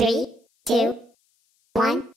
Three, two, one.